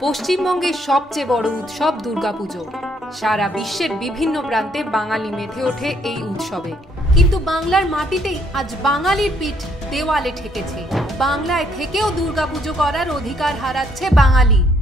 পশ্চিমবঙ্গের সবচেয়ে বড় উৎসব দুর্গাপুজো। সারা বিশ্বের বিভিন্ন প্রান্তে বাঙালি মেতে ওঠে এই উৎসবে। কিন্তু বাংলার মাটিতেই আজ বাঙালির পিঠ দেওয়ালে ঠেকেছে। বাংলায় থেকেও দুর্গাপুজো করার অধিকার হারাচ্ছে বাঙালি।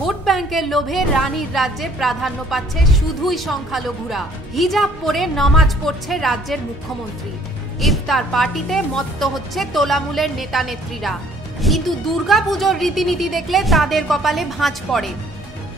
ভোট ব্যাংকের লোভে রানীর রাজ্যে প্রাধান্য পাচ্ছে শুধুই সংখ্যালঘুরা। হিজাব পরে নমাজ পড়ছে রাজ্যের মুখ্যমন্ত্রী। ইফতার পার্টিতে মত্ত হচ্ছে তোলামূলের নেতা নেত্রীরা কিন্তু দুর্গাপুজোর রীতিনীতি দেখলে তাদের কপালে ভাঁজ পড়ে।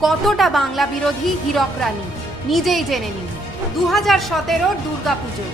কতটা বাংলা বিরোধী হীরক রানী, নিজেই জেনে নিন। দু হাজার সতেরোর দুর্গাপুজো।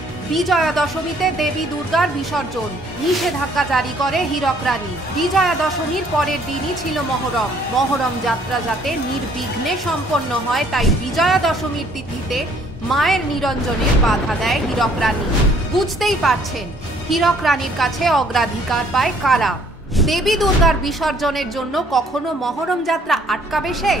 বিজয়া দশমীতে দেবী দুর্গার বিসর্জন। নিষেধাজ্ঞা জারি করে হীরক রানী। বিজয়া দশমীর পরের দিনই ছিল মহরম। মহরম যাত্রা যাতে নির্বিঘ্নে সম্পন্ন হয়, তাই বিজয়া দশমীর তিথিতে মায়ের নিরঞ্জনের বাধা দেয় হীরক রানী। বুঝতেই পারছেন, হীরক রানীর কাছে অগ্রাধিকার পায় কারা? দেবী দুর্গার বিসর্জনের জন্য কখনো মহরম যাত্রা আটকাবে সে?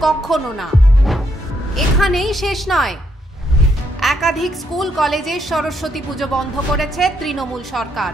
কখনো না। এখানেই শেষ নয়। একাধিক স্কুল, কলেজে সরস্বতী পুজো বন্ধ করেছে তৃণমূল সরকার।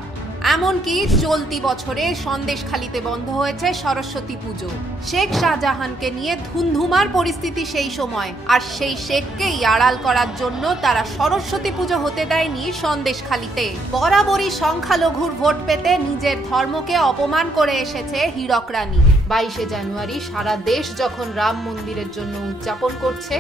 এমনকি চলতি বছরে সন্দেশখালিতে বন্ধ হয়েছে সরস্বতী পুজো। শেখ শাহজাহানকে নিয়ে ধুমধুমার পরিস্থিতি সেই সময়। আর সেই শেখকেই আড়াল করার জন্য তারা সরস্বতী পুজো হতে দেয়নি সন্দেশখালিতে বরাবরই সংখ্যালঘুর ভোট পেতে নিজের ধর্মকে অপমান করে এসেছে হীরক রানী। বাইশে জানুয়ারি সারা দেশ যখন রাম মন্দিরের জন্য উদযাপন করছে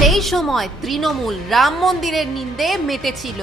সেই সময় তৃণমূল রাম মন্দিরের নিন্দে মেতেছিল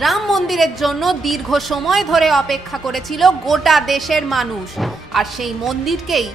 রাম মন্দিরের জন্য দীর্ঘ সময় ধরে অপেক্ষা করেছিল গোটা দেশের মানুষ। আর সেই মন্দিরকেই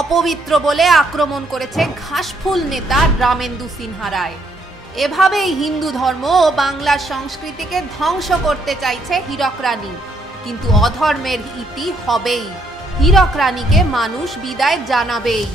অপবিত্র বলে আক্রমণ করেছে ঘাসফুল নেতা রামেন্দু সিনহা রায় এভাবেই হিন্দু ধর্ম ও বাংলার সংস্কৃতিকে ধ্বংস করতে চাইছে হীরক রানী। কিন্তু অধর্মের ইতি হবেই। হীরক রানীকে মানুষ বিদায় জানাবেই।